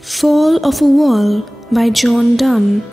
Fall of a Wall by John Donne.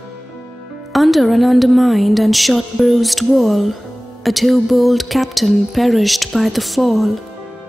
Under an undermined and shot bruised wall, a too bold captain perished by the fall,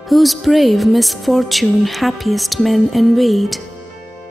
whose brave misfortune happiest men envied,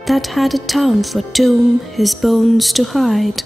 that had a town for tomb his bones to hide.